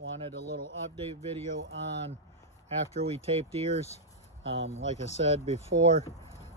wanted a little update video on after we taped ears. Um, like I said before,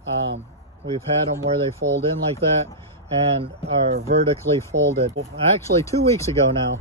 um, we've had them where they fold in like that and are vertically folded. Actually, two weeks ago now,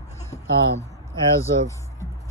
um, as of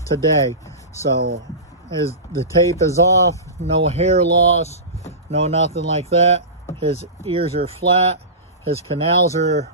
today. So as the tape is off, no hair loss, no nothing like that. His ears are flat. His canals are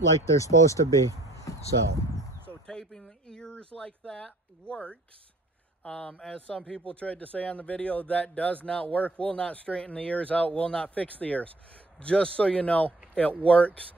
like they're supposed to be. So, the ears like that works. Um, as some people tried to say on the video, that does not work. Will not straighten the ears out, will not fix the ears. Just so you know, it works.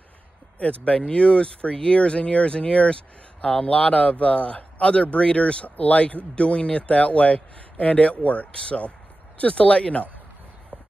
It's been used for years and years and years. Um, a lot of uh, other breeders like doing it that way, and it works. So, just to let you know.